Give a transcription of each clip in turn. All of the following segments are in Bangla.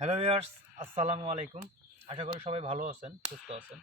হ্যালো ভিউয়ার্স, আসসালামু আলাইকুম। আশা করি সবাই ভালো আছেন, সুস্থ আছেন।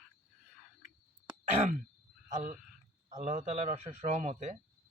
আল, আল্লাহ তালার অশেষ রহমতে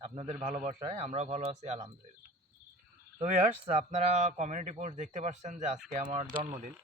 আপনাদের ভালোবাসায় আমরাও ভালো আছি, আলহামদুলিল্লাহ। তো ভিউয়ার্স, আপনারা কমিউনিটি পোস্ট দেখতে পাচ্ছেন যে আজকে আমার জন্মদিন।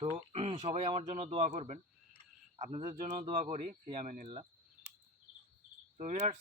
তো সবাই আমার জন্য দোয়া করবেন। আপনাদের জন্য দোয়া করি, ফিয়ামিনিল্লাহ। তো ভিউয়ার্স,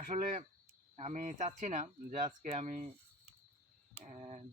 আসলে আমি চাচ্ছি না যে আজকে আমি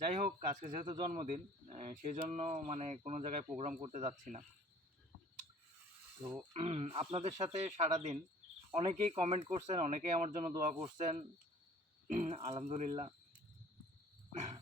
যাই হোক, আজকে যেহেতু জন্মদিন সেই জন্য মানে কোনো জায়গায় প্রোগ্রাম করতে যাচ্ছি না। তো আপনাদের সাথে সারাদিন অনেকেই কমেন্ট করছেন, অনেকেই আমার জন্য দোয়া করছেন। আলহামদুলিল্লাহ।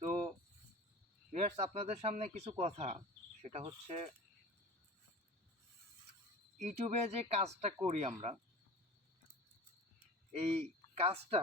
তো ইয়ার্স আপনাদের সামনে কিছু কথা। সেটা হচ্ছে, ইউটিউবে যে কাজটা করি আমরা, এই কাজটা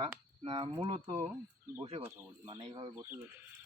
মূলত বসে কথা বলি মানে এইভাবে বসে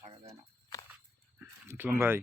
থাকা যায় না। ইসলাম ভাই।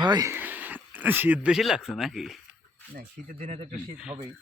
ভাই শীত বেশি লাগছে নাকি? না শীতের দিনে তো একটু শীত হবেই।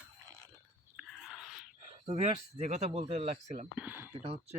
তো ভিউয়ার্স যে কথা বলতে লাগছিলাম সেটা হচ্ছে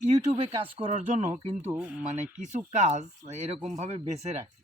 ইউটিউবে কাজ করার জন্য কিন্তু মানে কিছু কাজ এরকমভাবে বেছে রাখি।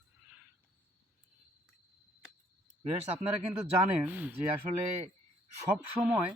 ভিউয়ার্স আপনারা কিন্তু জানেন যে আসলে সব সময়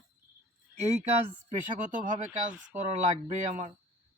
এই কাজ পেশাগতভাবে কাজ করা লাগবে আমার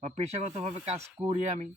বা পেশাগতভাবে কাজ করি আমি।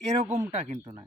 এরকমটা কিন্তু না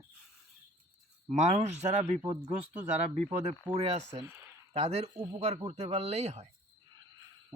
মানুষ যারা বিপদগ্রস্ত যারা বিপদে পড়ে আছেন তাদের উপকার করতে পারলেই হয়।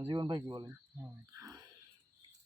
জীবন ভাই কি বলেন?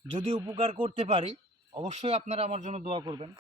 যদি উপকার করতে পারি অবশ্যই আপনারা আমার জন্য দোয়া করবেন।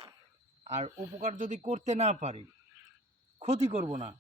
আর উপকার যদি করতে না পারি ক্ষতি করব না।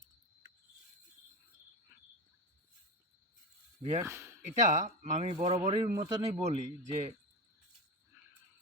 ভিয়ার এটা আমি বরাবরই মতনই বলি যে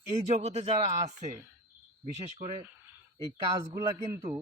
এই জগতে যারা আছে, বিশেষ করে এই কাজগুলা কিন্তু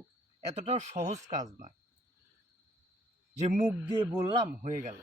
এতটাও সহজ কাজ নয়। যে মুখ দিয়ে বললাম হয়ে গেল।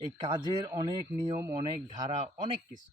এই কাজের অনেক নিয়ম, অনেক ধারা, অনেক কিছু।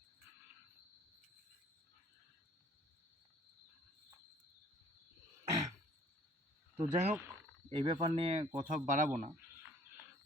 তো যাই হোক এই ব্যাপার নিয়ে কথা বাড়াবো না।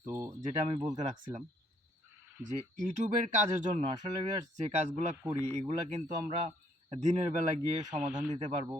তো যেটা আমি বলতে রাখছিলাম যে, ইউটিউবের কাজের জন্য আসলে যে কাজগুলো করি, এগুলা কিন্তু আমরা দিনের বেলা গিয়ে সমাধান দিতে পারব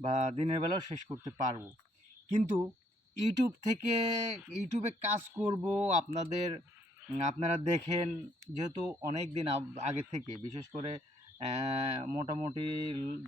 বা দিনের বেলাও শেষ করতে পারব। কিন্তু ইউটিউব থেকে, ইউটিউবে কাজ করব আপনাদের, আপনারা দেখেন যেহেতু অনেক দিন আগে থেকে, বিশেষ করে মোটামুটি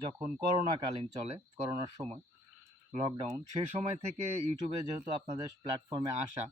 যখন করোনাকালীন চলে, করোনার সময় লকডাউন সেই সময় থেকে ইউটিউবে যেহেতু আপনাদের প্ল্যাটফর্মে আসা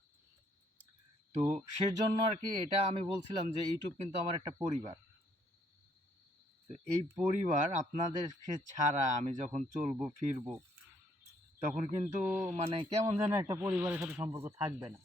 তো সেজন্য আর কি এটা আমি বলছিলাম যে ইউটিউব কিন্তু আমার একটা পরিবার। তো এই পরিবার আপনাদেরকে ছাড়া আমি যখন চলবো ফিরবো তখন কিন্তু মানে কেমন যেন একটা পরিবারের সাথে সম্পর্ক থাকবে না।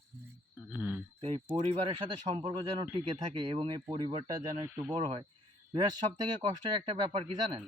তো এই পরিবারের সাথে সম্পর্ক যেন টিকে থাকে এবং এই পরিবারটা যেন একটু বড় হয় বিরাট সব থেকে কষ্টের একটা ব্যাপার কি জানেন?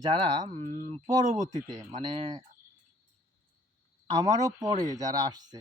যারা পরবর্তীতে মানে আমারও পরে যারা আসছে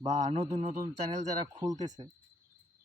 বা নতুন নতুন চ্যানেল যারা খুলতেছে,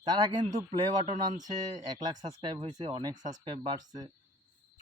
তারা কিন্তু প্লে বাটন আনছে, এক লাখ সাবস্ক্রাইব হয়েছে, অনেক সাবস্ক্রাইব বাড়ছে,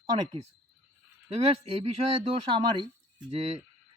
অনেক কিছু। তো এই বিষয়ে দোষ আমারই যে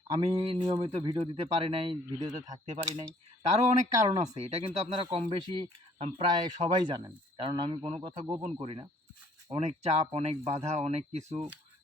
আমি নিয়মিত ভিডিও দিতে পারি নাই ভিডিওতে থাকতে পারি নাই। তারও অনেক কারণ আছে, এটা কিন্তু আপনারা কম বেশি প্রায় সবাই জানেন। কারণ আমি কোনো কথা গোপন করি না। অনেক চাপ, অনেক বাধা, অনেক কিছু,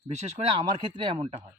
বিশেষ করে আমার ক্ষেত্রে এমনটা হয়।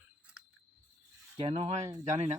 কেন হয় জানি না।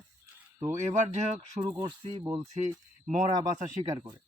তো এবার যে হোক শুরু করছি বলছি মরা বাঁচা স্বীকার করে।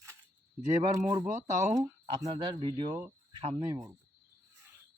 যে এবার মরবো তাও আপনাদের ভিডিও সামনেই মরবো।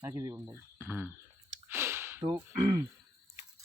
নাকি জীবন ভাই? তো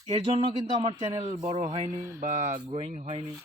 এর জন্য কিন্তু আমার চ্যানেল বড় হয়নি বা গ্রোয়িং হয়নি।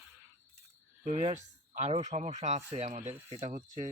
তো ইয়ার্স আরও সমস্যা আছে আমাদের। সেটা হচ্ছে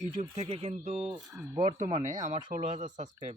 ইউটিউব থেকে কিন্তু বর্তমানে আমার ষোলো হাজার সাবস্ক্রাইব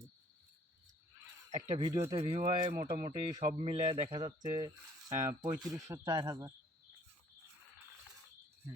একটা ভিডিওতে ভিউ হয় মোটামুটি সব মিলে দেখা যাচ্ছে পঁয়ত্রিশশো চার হাজার।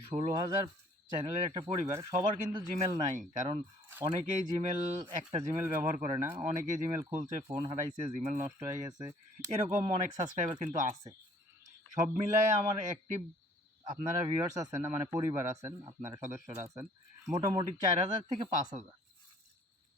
ষোলো হাজার চ্যানেলের একটা পরিবার সবার কিন্তু জিমেল নাই কারণ অনেকেই জিমেল একটা জিমেল ব্যবহার করে না। অনেকেই জিমেল খুলছে ফোন হারাইছে জিমেল নষ্ট হয়ে গেছে এরকম অনেক সাবস্ক্রাইবার কিন্তু আছে। সব মিলায় আমার অ্যাক্টিভ আপনারা ভিউয়ার্স আছেন না মানে পরিবার আছেন আপনারা সদস্যরা আছেন মোটামুটি চার হাজার থেকে পাঁচ হাজার।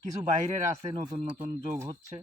কিছু বাইরের আছে নতুন নতুন যোগ হচ্ছে।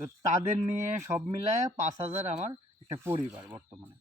তো তাদের নিয়ে সব মিলায় পাঁচ হাজার আমার একটা পরিবার বর্তমানে।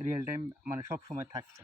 রিয়েল টাইম মানে সব সময় থাকছে।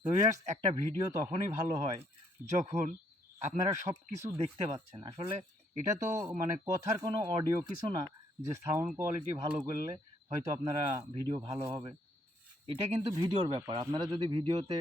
তো ভিউয়ার্স একটা ভিডিও তখনই ভালো হয় যখন আপনারা সব কিছু দেখতে পাচ্ছেন। আসলে এটা তো মানে কথার কোনো অডিও কিছু না যে সাউন্ড কোয়ালিটি ভালো করলে হয়তো আপনারা ভিডিও ভালো হবে। এটা কিন্তু ভিডিওর ব্যাপার। আপনারা যদি ভিডিওতে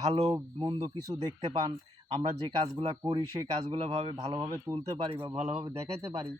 ভালো মন্দ কিছু দেখতে পান, আমরা যে কাজগুলো করি সেই কাজগুলো ভাবে ভালোভাবে তুলতে পারি বা ভালোভাবে দেখাতে পারি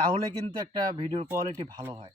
তাহলে কিন্তু একটা ভিডিওর কোয়ালিটি ভালো হয়।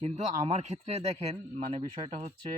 কিন্তু আমার ক্ষেত্রে দেখেন মানে বিষয়টা হচ্ছে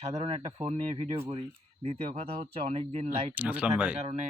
সাধারণ একটা ফোন নিয়ে ভিডিও করি। দ্বিতীয় কথা হচ্ছে অনেক দিন লাইট থাকার কারণে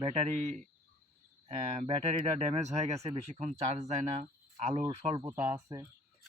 ব্যাটারি ব্যাটারিটা ড্যামেজ হয়ে গেছে বেশিক্ষণ চার্জ দেয় না আলোর স্বল্পতা আছে।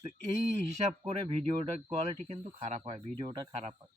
তো এই হিসাব করে ভিডিওটা কোয়ালিটি কিন্তু খারাপ হয় ভিডিওটা খারাপ হয়।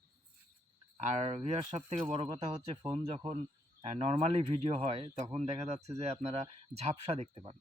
আর ভিউয়ার সব থেকে বড় কথা হচ্ছে ফোন যখন নর্মালি ভিডিও হয়, তখন দেখা যাচ্ছে যে আপনারা ঝাপসা দেখতে পান।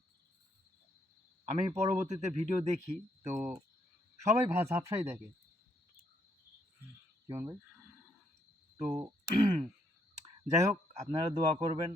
আমি পরবর্তীতে ভিডিও দেখি, তো সবাই ঝাপসাই দেখে। কেমন ভাই তো যাই হোক, আপনারা দোয়া করবেন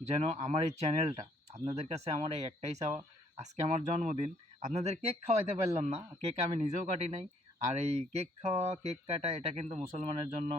যেন আমার এই চ্যানেলটা আপনাদের কাছে আমার এই একটাই চাওয়া, আজকে আমার জন্মদিন, আপনাদের কেক খাওয়াইতে পারলাম না, কেক আমি নিজেও কাটি নাই, আর এই কেক খাওয়া, কেক কাটা, এটা কিন্তু মুসলমানের জন্য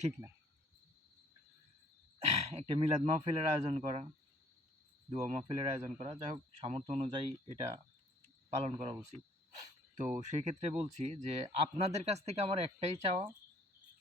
ঠিক না। একটা মিলাদ মাহফিলের আয়োজন করা, দুয়া মাহফিলের আয়োজন করা, যাই হোক, সামর্থ্য অনুযায়ী এটা পালন করা উচিত। তো সেই ক্ষেত্রে বলছি যে, আপনাদের কাছ থেকে আমার একটাই চাওয়া,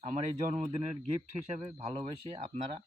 আমার এই জন্মদিনের গিফট হিসেবে ভালোবেসে আপনারা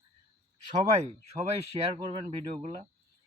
সবাই সবাই শেয়ার করবেন ভিডিওগুলো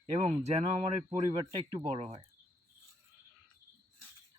এবং যেন আমার এই পরিবারটা একটু বড় হয়।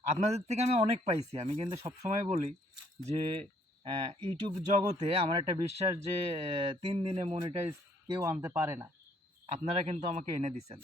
আপনাদের থেকে আমি অনেক পাইছি, আমি কিন্তু সবসময় বলি যে ইউটিউব জগতে আমার একটা বিশ্বাস যে তিন দিনে মনিটাইজ কেউ আনতে পারে না। আপনারা কিন্তু আমাকে এনে দিছেন।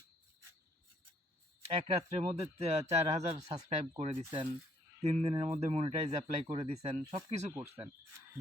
এক রাত্রের মধ্যে চার হাজার সাবস্ক্রাইব করে দিছেন। তিন দিনের মধ্যে মনিটাইজ অ্যাপ্লাই করে দিছেন। সব কিছু করছেন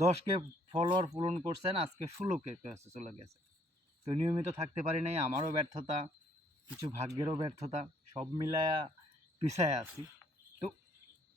দশকে ফলোয়ার পূরণ করছেন। আজকে ষোলোকে কাছে চলে গেছে। তো নিয়মিত থাকতে পারি নাই, আমারও ব্যর্থতা, কিছু ভাগ্যেরও ব্যর্থতা, সব মিলায়া পিছায় আছি। তো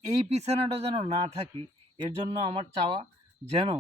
এই পিছানাটা যেন না থাকি, এর জন্য আমার চাওয়া যেন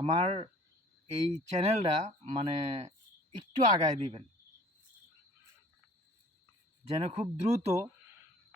আমার এই চ্যানেলটা মানে একটু আগায় দিবেন। যেন খুব দ্রুত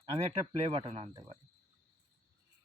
আমি একটা প্লে বাটন আনতে পারি।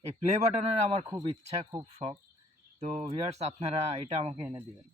এই প্লে বাটনের আমার খুব ইচ্ছা খুব শখ। তো ভিউয়ার্স আপনারা এটা আমাকে এনে দিবেন।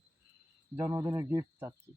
জন্মদিনের গিফট চাচ্ছি।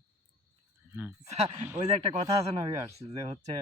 ওই যে একটা কথা আছে না ভিউয়ার্স যে হচ্ছে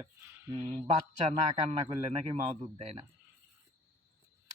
বাচ্চা না কান্না করলে নাকি মাও দুধ দেয় না।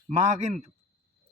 মা কিন্তু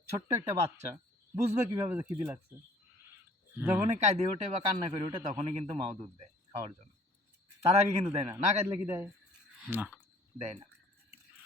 ছোট্ট একটা বাচ্চা বুঝবে কীভাবে যে খিদি লাগছে? যখনই কাঁদে ওঠে বা কান্না করে ওঠে তখনই কিন্তু মাও দুধ দেয় খাওয়ার জন্য। তার আগে কিন্তু দেয় না। না কাঁদলে কি দেয়? না। দেয় না।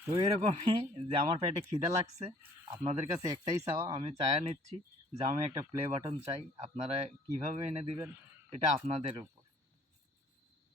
তো এরকমই যে আমার পেটে খিদা লাগছে আপনাদের কাছে একটাই চাওয়া আমি চায়া নিচ্ছি যে আমি একটা প্লে বাটন চাই। আপনারা কীভাবে এনে দিবেন? এটা আপনাদের উপর।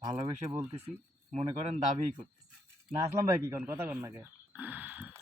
ভালোবেসে বলতেছি মনে করেন দাবিই করতেছি। না আসলাম ভাই কি কোন? কথা কন কে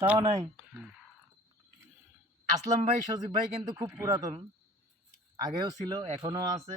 চাওয়া নাই? আসলাম ভাই সজীব ভাই কিন্তু খুব পুরাতন। আগেও ছিল এখনও আছে।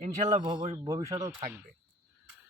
ইনশাল্লাহ ভবিষ্যতেও থাকবে।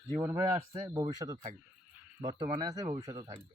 জীবন আসছে ভবিষ্যতেও থাকবে। বর্তমানে আছে ভবিষ্যতেও থাকবে।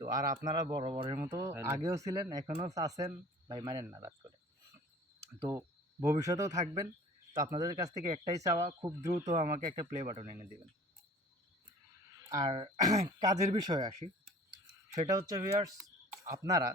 তো আর আপনারা বরাবরের মতো আগেও ছিলেন এখনও আছেন ভাই মানেন না রাত করে। তো ভবিষ্যতেও থাকবেন। তো আপনাদের কাছ থেকে একটাই চাওয়া খুব দ্রুত আমাকে একটা প্লে বাটন এনে দেবেন। আর কাজের বিষয়ে আসি। সেটা হচ্ছে ভিয়ার্স আপনারা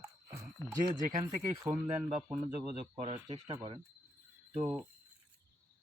যে যেখান থেকেই ফোন দেন বা ফোনে যোগাযোগ করার চেষ্টা করেন, তো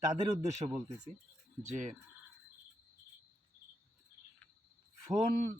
তাদের উদ্দেশ্যে বলতেছি যে ফোন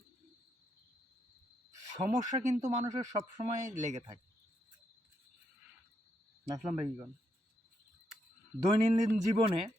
সমস্যা কিন্তু মানুষের সবসময় লেগে থাকে নাসলাম ভাই? দৈনন্দিন জীবনে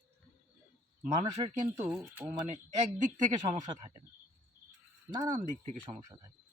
মানুষের কিন্তু মানে একদিক থেকে সমস্যা থাকে না, নানান দিক থেকে সমস্যা থাকে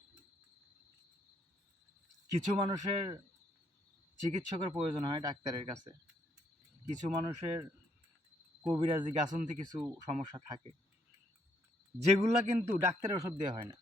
কিছু মানুষের চিকিৎসকের প্রয়োজন হয় ডাক্তারের কাছে। কিছু মানুষের কবিরাজি গাছন্তি কিছু সমস্যা থাকে। যেগুলা কিন্তু ডাক্তারের ওষুধ দেওয়া হয় না।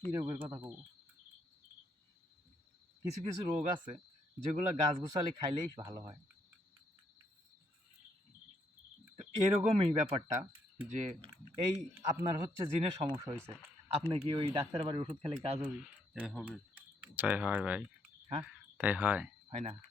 কী রোগের কথা কব? কিছু কিছু রোগ আছে যেগুলো গাছ গোছালি খাইলেই ভালো হয়। তো এরকমই ব্যাপারটা যে এই আপনার হচ্ছে জিনের সমস্যা হয়েছে আপনি কি ওই ডাক্তার বাড়ির ওষুধ খেলে কাজ হবে? হবে। তাই হয় ভাই। হ্যাঁ? তাই হয়। হয় না?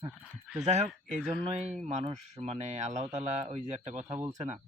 তো যাই হোক এই জন্যই মানুষ মানে আল্লাহ তালা ওই যে একটা কথা বলছে না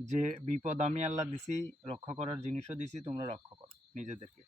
যে বিপদ আমি আল্লাহ দিছি রক্ষা করার জিনিসও দিছি তোমরা রক্ষা করো নিজেদেরকে।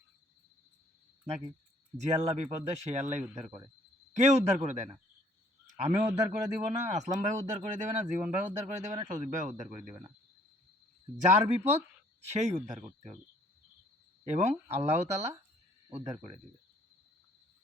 নাকি? যে আল্লাহ বিপদ দেয় সেই আল্লাহ উদ্ধার করে। কেউ উদ্ধার করে দেয় না। আমিও উদ্ধার করে দিব না আসলাম ভাই উদ্ধার করে দেবে না জীবন ভাই উদ্ধার করে দেবে না সজীব ভাই উদ্ধার করে দেবে না। যার বিপদ সেই উদ্ধার করতে হবে। এবং আল্লাহ তালা উদ্ধার করে দিবে।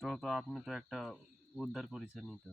তো তো আপনি তো একটা উদ্ধার করেছেনই তো।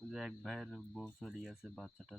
যে এক ভাইয়ের বউ চলে গেছে বাচ্চাটা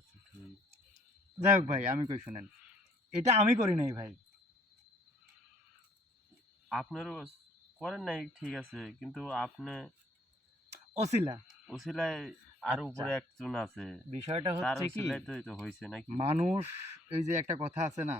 যাই হোক ভাই আমি কই শুনেন এটা আমি করি নাই ভাই। আপনারও করেন নাই ঠিক আছে কিন্তু আপনি অসিলা। অসিলায় আর আচ্ছা। উপরে একজন আছে। বিষয়টা হচ্ছে কি তো তো নাকি? মানুষ এই যে একটা কথা আছে না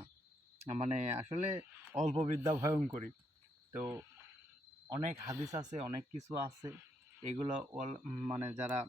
মানে আসলে অল্প বিদ্যা ভয়ঙ্করী তো অনেক হাদিস আছে অনেক কিছু আছে এগুলো অল- মানে যারা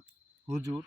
হুজুর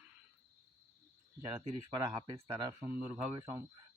যারা তিরিশ পারা হাফেজ তারা সুন্দরভাবে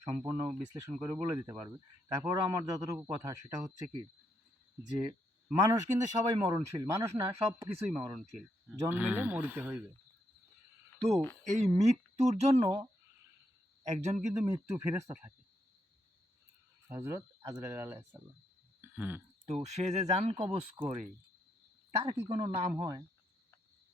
সম্পূর্ণ বিশ্লেষণ করে বলে দিতে পারবে। তারপরও আমার যতটুকু কথা সেটা হচ্ছে কি? যে মানুষ কিন্তু সবাই মরণশীল। মানুষ না সব কিছুই মরণশীল। জন্মিলে মরিতে হইবে। তো এই মৃত্যুর জন্য একজন কিন্তু মৃত্যু ফেরস্তা থাকে। হজরত আজরাইল আলাইসাল্লাম তো সে যে যান কবজ করে তার কি কোনো নাম হয়?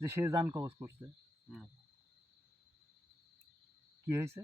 যে সে যান কবজ করছে? কি হয়েছে?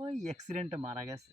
ওই অ্যাক্সিডেন্টে মারা গেছে।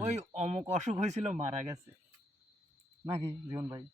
ওই অমুক অসুখ হয়েছিল মারা গেছে। নাকি জীবন ভাই?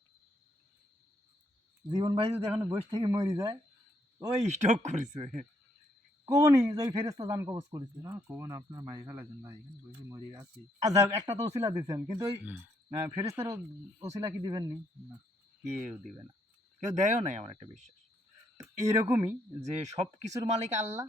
জীবন ভাই যদি এখন বসে থেকে মরে যায় ওই স্টক করেছে। কোনি যে ওই ফেরেস্তা যান কবজ করেছে। না কোন আপনার মারি ফেলাছেন ভাই এখানে বসে মরে আছি। আচ্ছা একটা তো ওসিলা দিচ্ছেন কিন্তু ওই ফেরেস্তার ওসিলা কি দিবেন নি। না। কেউ দিবে না। কেউ দেয়ও নাই আমার একটা বিশ্বাস। তো এইরকমই যে সব কিছুর মালিক আল্লাহ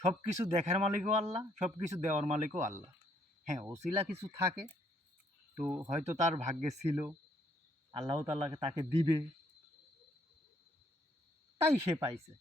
সব কিছু দেখার মালিকও আল্লাহ সব কিছু দেওয়ার মালিকও আল্লাহ। হ্যাঁ ওসিলা কিছু থাকে তো হয়তো তার ভাগ্যে ছিল আল্লাহ তাল্লাহকে তাকে দিবে। তাই সে পাইছে।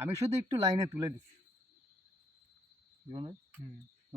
আমি শুধু একটু লাইনে তুলে দিছি।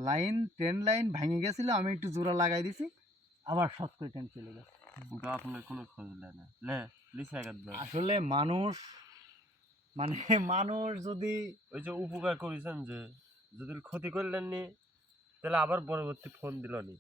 লাইন ট্রেন লাইন ভেঙে গেছিল আমি একটু জোড়া লাগাই দিছি আবার শর্ট করে ট্রেন চলে গেছে। আসলে মানুষ মানে মানুষ যদি ওই যে উপকার করেছেন যে যদি ক্ষতি করলেন নি তাহলে আবার পরবর্তী ফোন দিল নি।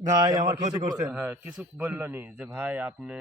ভাই আমার ক্ষতি করছেন। হ্যাঁ কিছু বলল নি যে ভাই আপনি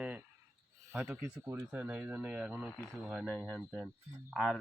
হয়তো কিছু করেছেন এই জন্য এখনও কিছু হয় নাই হ্যান ত্যান আর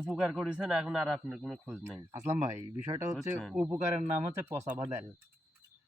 উপকার করেছেন এখন আর আপনার কোনো খোঁজ নেই। আসলাম ভাই বিষয়টা হচ্ছে উপকারের নাম হচ্ছে পচা বাদাল।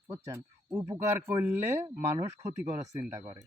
বুঝছেন? উপকার করলে মানুষ ক্ষতি করার চিন্তা করে।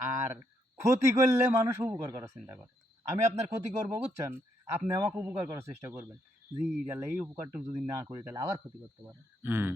আর ক্ষতি করলে মানুষ উপকার করার চিন্তা করে। আমি আপনার ক্ষতি করব বুঝছেন? আপনি আমাকে উপকার করার চেষ্টা করবেন। জি তাহলে এই উপকারটুকু যদি না করি তাহলে আবার ক্ষতি করতে পারে। হুম।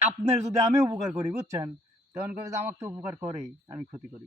আপনার যদি আমি উপকার করি বুঝছেন? তখন করে যে আমাকে তো উপকার করেই আমি ক্ষতি করি।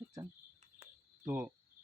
বুঝছেন? তো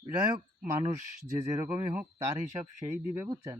যাই হোক মানুষ যে যেরকমই হোক তার হিসাব সেই দিবে বুঝছেন?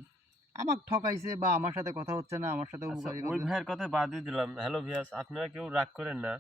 আমাকে ঠকাইছে বা আমার সাথে কথা হচ্ছে না আমার সাথে আচ্ছা, ওই ভাইয়ের কথা বাদই দিলাম। হ্যালো ভিয়াস আপনারা কেউ রাগ করেন না।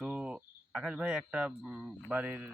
তো আকাশ ভাই একটা বাড়ির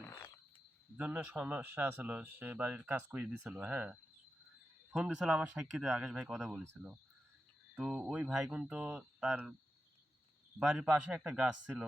জন্য সমস্যা আছিল সে বাড়ির কাজ করে দিছিল হ্যাঁ? ফোন দিছিল আমার সাক্ষীতে আকাশ ভাই কথা বলেছিল। তো ওই ভাই কিন্তু তার বাড়ির পাশে একটা গাছ ছিল।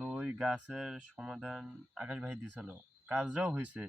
তো ওই গাছের সমাধান আকাশ ভাই দিছিল। কাজটাও হয়েছে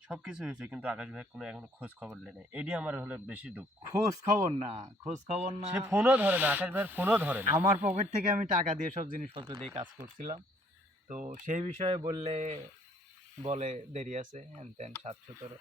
সব কিছু হয়েছে কিন্তু আকাশ ভাই কোনো এখনও খোঁজ খবর নেই। নাই এটি আমার হলে বেশি দুঃখ। খোঁজ খবর না খোঁজ খবর না। সে ফোনও ধরে না আকাশ ভাইয়ের ফোনও ধরে না। আমার পকেট থেকে আমি টাকা দিয়ে সব জিনিসপত্র দিয়ে কাজ করছিলাম। তো সেই বিষয়ে বললে বলে দেরি আছে হ্যান ত্যান সাত সতেরো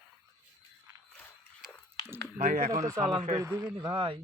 ভাই এখন চালান করে দিবেন ভাই।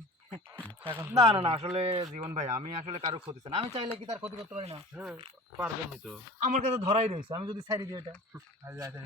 না না না আসলে জীবন ভাই আমি আসলে কারও ক্ষতি চাই না। আমি চাইলে কি তার ক্ষতি করতে পারি না? হ্যাঁ পারবেনই তো। আমার কাছে ধরাই রয়েছে আমি যদি ছাড়ি দিই এটা।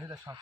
সেটা সব।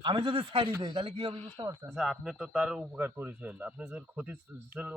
আমি যদি ছাড়ি দিই তাহলে কি হবে বুঝতে পারছেন? আচ্ছা আপনি তো তার উপকার করেছেন। আপনি যদি ক্ষতি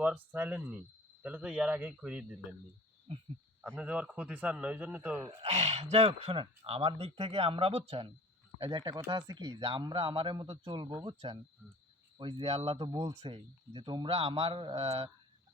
ওর চাইলেন নি তাহলে তো ইয়ার আগেই করিয়ে দিলেন নি আপনি যে ওর ক্ষতি চান না ওই জন্য তো যাই হোক শোনেন আমার দিক থেকে আমরা বুঝছেন? এই যে একটা কথা আছে কি যে আমরা আমারের মতো চলবো বুঝছেন। ওই যে আল্লাহ তো বলছেই যে তোমরা আমার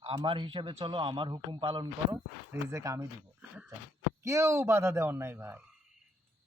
আমার হিসেবে চলো আমার হুকুম পালন করো রিজেক আমি দিব। বুঝছেন? কেউ বাধা দেওয়ার নাই ভাই।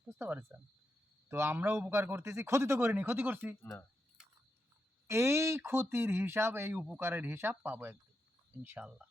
বুঝতে পারছেন? তো আমরা উপকার করতেছি ক্ষতি তো করিনি ক্ষতি করছি। না। এই ক্ষতির হিসাব এই উপকারের হিসাব পাবো একদিন ইনশাল্লাহ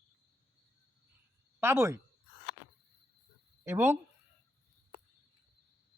পাবই। এবং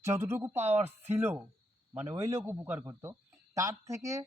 যতটুকু পাওয়ার ছিল মানে ওই লোক উপকার করতো তার থেকে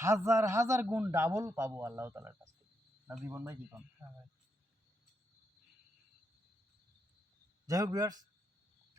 হাজার হাজার গুণ ডাবল পাবো আল্লাহ তালার কাছ থেকে। না জীবন ভাই কি কোন যাই হোক ভিউয়ার্স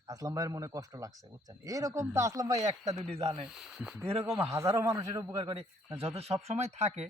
আসলাম ভাইয়ের মনে কষ্ট লাগছে বুঝছেন? এরকম তো আসলাম ভাই একটা দুটি জানে। এরকম হাজারো মানুষের উপকার করে। যত সব সময় থাকে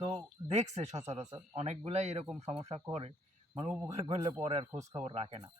তো দেখছে সচরাচর। অনেকগুলাই এরকম সমস্যা করে মানে উপকার করলে পরে আর খোঁজ খবর রাখে না।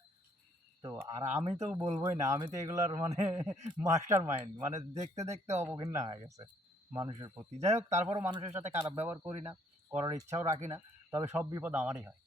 তো আর আমি তো বলবোই না আমি তো এগুলার মানে মাস্টার মাইন্ড মানে দেখতে দেখতে অবঘিন্না হয়ে গেছে। মানুষের প্রতি। যাই হোক তারপরও মানুষের সাথে খারাপ ব্যবহার করি না করার ইচ্ছাও রাখি না তবে সব বিপদ আমারই হয়।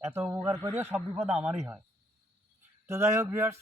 এত উপকার করিও সব বিপদ আমারই হয়। তো যাই হোক ভিউয়ার্স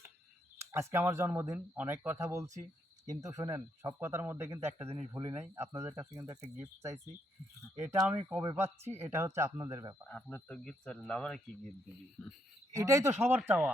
আজকে আমার জন্মদিন অনেক কথা বলছি কিন্তু শোনেন সব কথার মধ্যে কিন্তু একটা জিনিস ভুলি নাই আপনাদের কাছে কিন্তু একটা গিফট চাইছি। এটা আমি কবে পাচ্ছি এটা হচ্ছে আপনাদের ব্যাপার। আপনার তো গিফট চাইলেন আমার কি গিফট দিবি? এটাই তো সবার চাওয়া।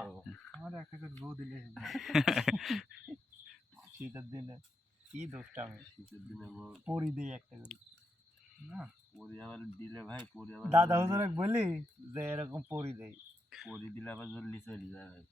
আমার একটা করে বউ দিলে শীতের দিনে কি দোষটা আমি? শীতের দিনে পরি দিই একটা করে। না? পরি আবার দিলে ভাই পরি আবার দাদা জলদি- বলি যে এরকম পরি দেই। পরি দিলে আবার জলদি চলে যায় ভাই।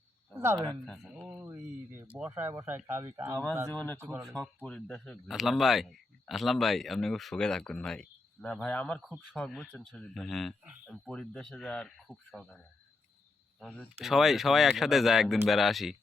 যাবেন। ওই রে বসায় বসায় খাবি আমার জীবনে খুব শখ পরির দেশে আসলাম ভাই। আসলাম ভাই আপনি খুব সুখে থাকবেন ভাই। না ভাই আমার খুব শখ বুঝছেন সুজিত ভাই হ্যাঁ। আমি পরির দেশে যাওয়ার খুব শখ আমার। সবাই সবাই একসাথে যায় একদিন বেড়া আসি।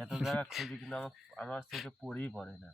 এত জায়গা খুঁজি কিন্তু আমার আমার চোখে পড়েই পড়ে না।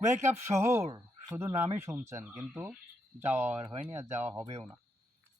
ওয়েক আপ শহর শুধু নামই শুনছেন কিন্তু যাওয়া আর হয়নি আর যাওয়া হবেও না।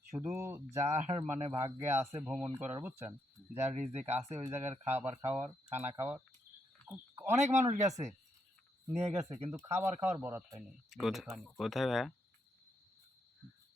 শুধু যার মানে ভাগ্যে আছে ভ্রমণ করার বুঝছেন? যার রিজিক আছে ওই জায়গার খাবার খাওয়ার খানা খাওয়ার। অনেক মানুষ গেছে নিয়ে গেছে কিন্তু খাবার খাওয়ার বরাত হয়নি কোথায় ভাইয়া?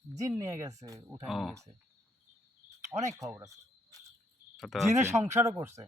জিন নিয়ে গেছে উঠায় নিয়ে গেছে। অনেক খবর আছে। জিনের সংসারও করছে।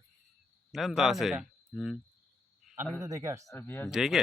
তো আছে। হুম। আমি কিন্তু দেখে আসছি। দেখে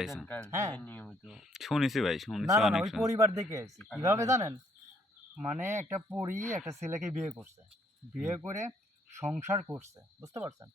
হ্যাঁ। নিয়মিত। শুনেছি ভাই শুনেছি না না না ওই পরিবার দেখে আসছি। আচ্ছা, কীভাবে জানেন? মানে একটা পরি একটা ছেলেকে বিয়ে করছে। বিয়ে করে সংসার করছে বুঝতে পারছেন?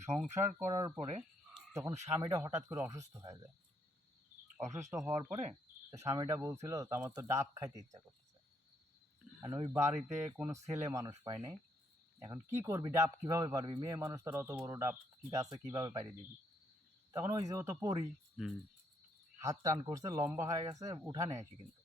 সংসার করার পরে তখন স্বামীটা হঠাৎ করে অসুস্থ হয়ে যায়। অসুস্থ হওয়ার পরে তো স্বামীটা বলছিল তো আমার তো ডাব খাইতে ইচ্ছা করতেছে। আর ওই বাড়িতে কোনো ছেলে মানুষ পায় নাই। এখন কি করবি? ডাব কীভাবে পারবি? মেয়ে মানুষ তোর অত বড় ডাব কি গাছে কীভাবে পারি দিবি? তখন ওই যে ও তো হুম। হাত টান করছে লম্বা হয়ে গেছে উঠানে আসি কিন্তু।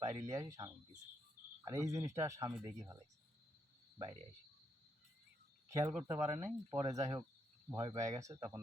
বাইরে নিয়ে আসি স্বামী দিছে। আর এই জিনিসটা স্বামী দেখি ফেলাইছে বাইরে আসি। খেয়াল করতে পারে নাই পরে যাই হোক ভয় পেয়ে গেছে তখন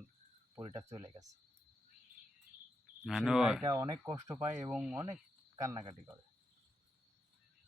পরিটা চলে গেছে। মানে ও- ভাইটা অনেক কষ্ট পায় এবং অনেক কান্নাকাটি করে।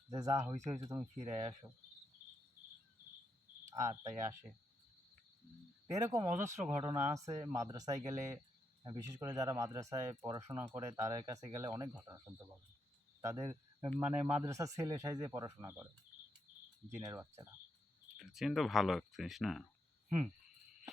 যে যা হয়েছে হয়েছে তুমি ফিরে আসো। আর তাই আসে। এরকম অজস্র ঘটনা আছে মাদ্রাসায় গেলে বিশেষ করে যারা মাদ্রাসায় পড়াশোনা করে তাদের কাছে গেলে অনেক ঘটনা শুনতে পাবেন। তাদের মানে মাদ্রাসা ছেলে সাইজে পড়াশোনা করে জিনের বাচ্চারা। জিন তো ভালো জিনিস না? হুম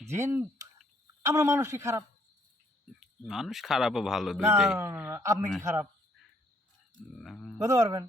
জিন আমরা মানুষ কি খারাপ। মানুষ খারাপ ও ভালো দুইটাই। আপনি কি খারাপ? বলতে পারবেন?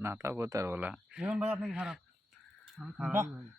না তা বলতে পারব না জীবন ভাই আপনি কি খারাপ আমি খারাপই বাহ। ভাই।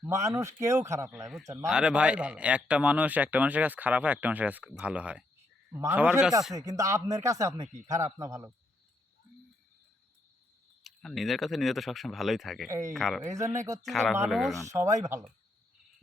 মানুষ কেউ খারাপ লাগে বুঝছেন? আরে ভাই একটা মানুষ একটা মানুষের কাছে খারাপ হয় একটা মানুষের কাছে ভালো হয়। মানুষের কাছে- কিন্তু আপনার কাছে আপনি কি? খারাপ না ভালো? নিজের কাছে নিজে তো সবসময় ভালোই থাকে। এই খারাপ এই জন্যই করছি যে খারাপ হলে মানুষ সবাই ভালো।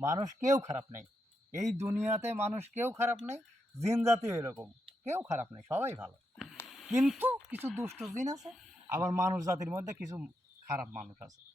মানুষ কেউ খারাপ নেই। এই দুনিয়াতে মানুষ কেউ খারাপ নেই জিন জাতীয় এরকম। কেউ খারাপ নেই সবাই ভালো। কিন্তু কিছু দুষ্ট জিন আছে আবার মানুষ জাতির মধ্যে কিছু খারাপ মানুষ আছে।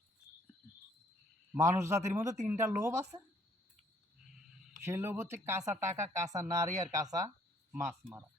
মানুষ জাতির মধ্যে তিনটা লোভ আছে। সেই লোভ হচ্ছে কাঁচা টাকা, কাঁচা নারী আর কাঁচা মাছ মারা।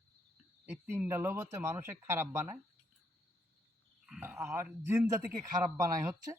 এই তিনটা লোভ হচ্ছে মানুষের খারাপ বানায়। আর জিন জাতিকে খারাপ বানায় হচ্ছে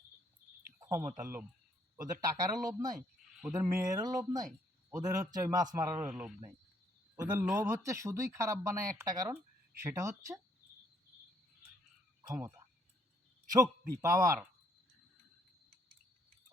ক্ষমতার লোভ। ওদের টাকারও লোভ নাই, ওদের মেয়েরও লোভ নাই, ওদের হচ্ছে ওই মাছ মারারও লোভ নেই। ওদের লোভ হচ্ছে শুধুই খারাপ বানায় একটা কারণ, সেটা হচ্ছে ক্ষমতা। শক্তি পাওয়ার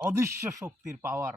অদৃশ্য শক্তির পাওয়ার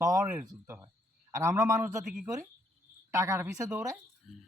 পাওয়ারের যুদ্ধ হয়। আর আমরা মানুষ জাতি কি করি? টাকার পিছে দৌড়াই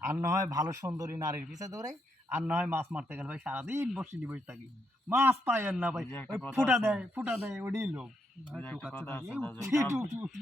আর না হয় ভালো সুন্দরী নারীর পিছে দৌড়াই আর না হয় মাছ মারতে গেলে ভাই সারাদিন বসে বসে থাকি। মাছ পাই আর না ভাই ফুটা দেয় ফুটা দেয় ওটাই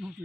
উঠি,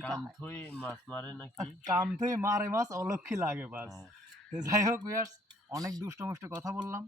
কাম-। থই মারে মাছ অলক্ষী লাগে বাস হ্যাঁ। তো যাই হোক ভিউয়ার্স অনেক দুষ্ট মুষ্ট কথা বললাম।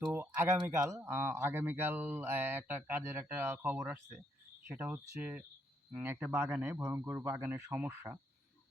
তো আগামীকাল আগামীকাল একটা কাজের একটা খবর আসছে। সেটা হচ্ছে একটা বাগানে, ভয়ঙ্কর বাগানের সমস্যা।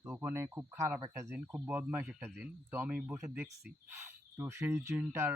তো ওখানে খুব খারাপ একটা জিন, খুব বদমাইশ একটা জিন। তো আমি বসে দেখছি, তো সেই জিনটার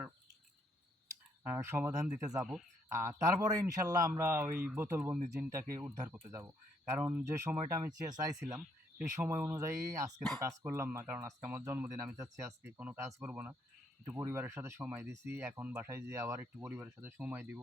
সমাধান দিতে যাব। আর তারপরে ইনশাল্লাহ আমরা ওই বোতলবন্দি জিনটাকে উদ্ধার করতে যাব। কারণ যে সময়টা আমি চাইছিলাম, সেই সময় অনুযায়ী আজকে তো কাজ করলাম না। কারণ আজকে আমার জন্মদিন, আমি চাচ্ছি আজকে কোনো কাজ করব না। একটু পরিবারের সাথে সময় দিছি। এখন বাসায় যেয়ে আবার একটু পরিবারের সাথে সময় দিব।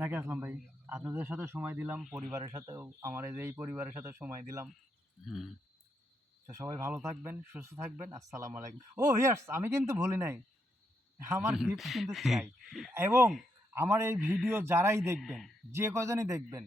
নাকি আসলাম ভাই? আপনাদের সাথে সময় দিলাম পরিবারের সাথেও আমার এই পরিবারের সাথে সময় দিলাম। হুম। তো সবাই ভালো থাকবেন সুস্থ থাকবেন আসসালামু আলাইকুম। ও ভিয়ার্স আমি কিন্তু ভুলি নাই। আমার গিফট কিন্তু চাই। এবং আমার এই ভিডিও যারাই দেখবেন যে কজনই দেখবেন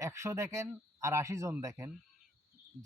একশো দেখেন আর আশি জন দেখেন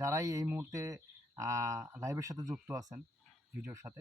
যারাই এই মুহূর্তে লাইভের সাথে যুক্ত আছেন ভিডিওর সাথে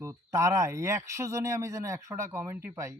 তো তারা এই একশো জনে আমি যেন একশোটা কমেন্টই পাই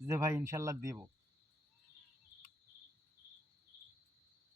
যে ভাই ইনশাল্লাহ দেব।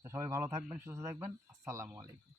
তো সবাই ভালো থাকবেন সুস্থ থাকবেন। আসসালামু আলাইকুম।